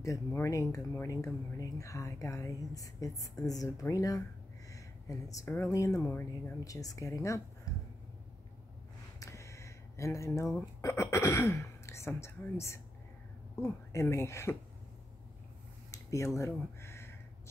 Good morning, good morning, good morning. Hi, guys. It's Zabrina, and it's early in the morning. I'm just getting up. And I know sometimes ooh, it may be a little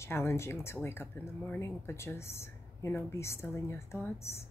challenging to wake up in the morning, but just, you know, be still in your thoughts.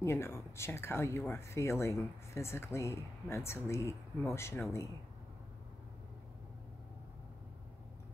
You know, check how you are feeling physically, mentally, emotionally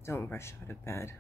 Don't rush out of bed.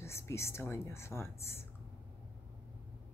Just be still in your thoughts.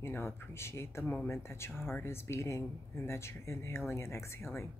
You know, appreciate the moment that your heart is beating and that you're inhaling and exhaling.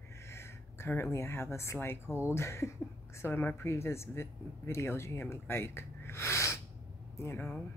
Currently, I have a slight cold. so, in my previous vi videos, you hear me like, you know,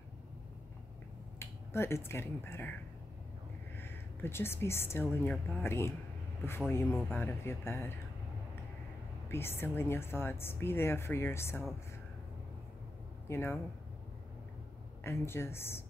but it's getting better. But just be still in your body before you move out of your bed. Be still in your thoughts. Be there for yourself you know, and just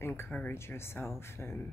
encourage yourself and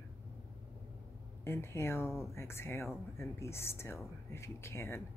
inhale, exhale, and be still if you can,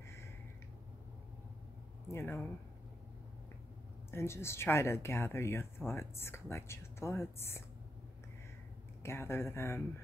you know, and just try to gather your thoughts, collect your thoughts, gather them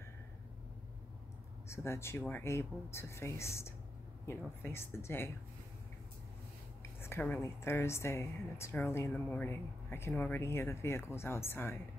so that you are able to face, you know, face the day currently Thursday and it's early in the morning. I can already hear the vehicles outside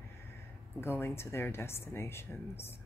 going to their destinations.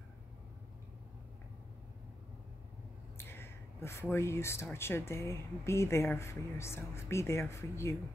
Before you start your day, be there for yourself, be there for you.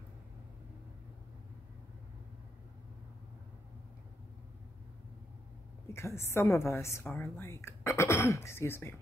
Because some of us are like, excuse me,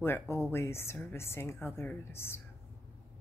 we're always servicing others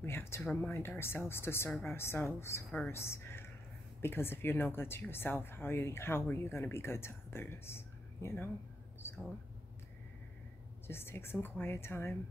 we have to remind ourselves to serve ourselves first. Because if you're no good to yourself, how are you, how are you going to be good to others? You know? So just take some quiet time.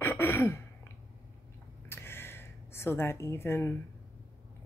so that even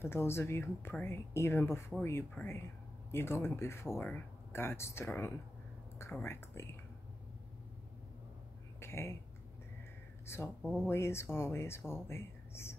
for those of you who pray, even before you pray, you're going before God's throne correctly. Okay? So always, always, always,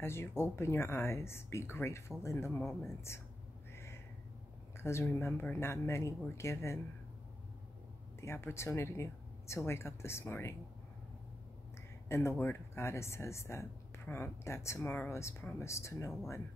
as you open your eyes, be grateful in the moment. Because remember, not many were given the opportunity to wake up this morning. And the Word of God, it says that prom- that tomorrow is promised to no one.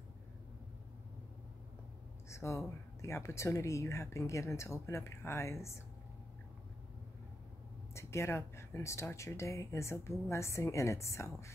So the opportunity you have been given to open up your eyes to get up and start your day is a blessing in itself.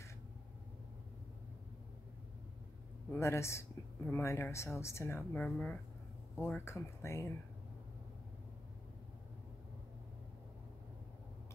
Let us remind ourselves to not murmur or complain.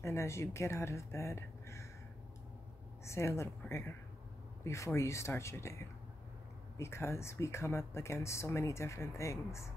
And as you get out of bed, say a little prayer before you start your day. Because we come up against so many different things.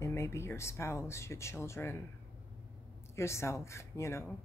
It may be your spouse, your children, yourself, you know,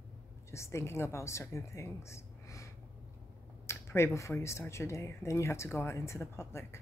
just thinking about certain things. Pray before you start your day. Then you have to go out into the public,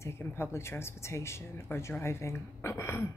taking public transportation or driving.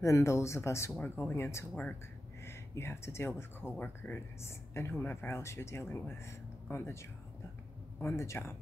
then those of us who are going into work, you have to deal with coworkers and whomever else you're dealing with on the job. On the job.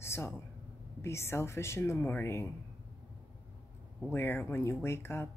So, be selfish in the morning where when you wake up,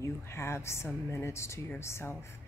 you have some minutes to yourself.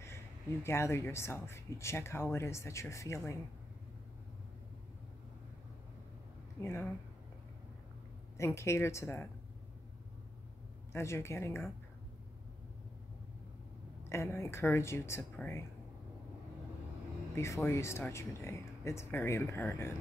You gather yourself. You check how it is that you're feeling. You know? And cater to that as you're getting up. And I encourage you to pray before you start your day. It's very imperative.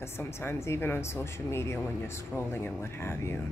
Because sometimes, even on social media, when you're scrolling and what have you,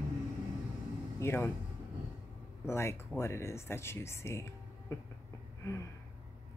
you don't like what it is that you see.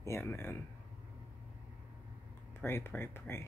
yeah, man. Pray, pray, pray.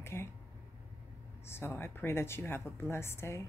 Okay? So I pray that you have a blessed day.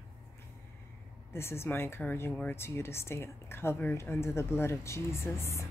This is my encouraging word to you to stay covered under the blood of Jesus.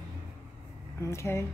Okay?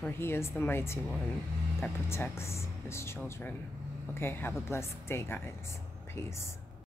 For he is the mighty one that protects his children. Okay, have a blessed day, guys. Peace.